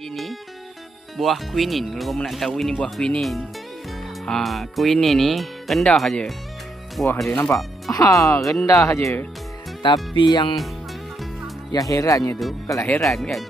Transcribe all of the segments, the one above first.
Sini buah quinin. Kalau kamu nak tahu ini buah quinin. Ha, quinin ni rendah aja. Buah dia nampak? Ha, rendah aja. Tapi yang yang herannya tu, kalau heran kan.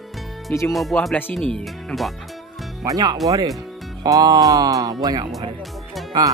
Ni cuma buah belah sini je. Nampak? Banyak buah dia. Ha, banyak buah dia. Ha.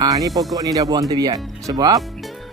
Ha, ni pokok ni dah buang terbiat. Sebab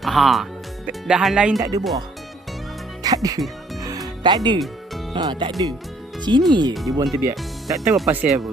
ha, dahan lain tak ada buah. Tak ada. Tak ada. Ha, tak ada. Sini je dia buang terbiat. Tak tahu pasal apa.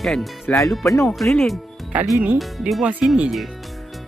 Kan? Selalu penuh keliling. Kali ni dia buang sini je.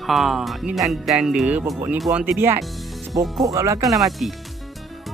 Ha, ni tanda pokok ni buang terbiat. Pokok kat belakang dah mati.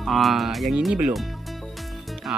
Ha, yang ini belum. Ha,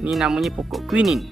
ni namanya pokok quinin.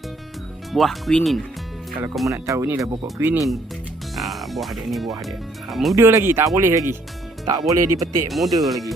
Buah quinin. Kalau kamu nak tahu ni dah pokok quinin. Ha, buah dia ni buah dia. Ha, muda lagi, tak boleh lagi. Tak boleh dipetik, muda lagi.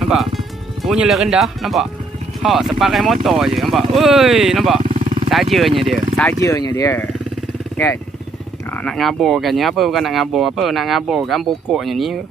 Nampak? Bunyi lah rendah, nampak? Ha, separai motor je, nampak? Oi, nampak? Sajanya dia, sajanya dia. Kan? Ha, nak ngaburkannya apa bukan nak ngabur apa? Nak ngaburkan pokoknya ni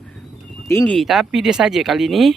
tinggi tapi dia saja kali ni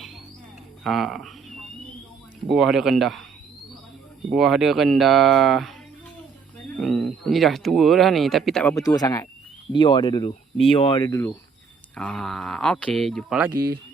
ha, buah dia rendah. Buah dia rendah. Hmm, ni dah tua dah ni tapi tak berapa tua sangat. Biar dia dulu. Biar dia dulu. Ah, okey, jumpa lagi.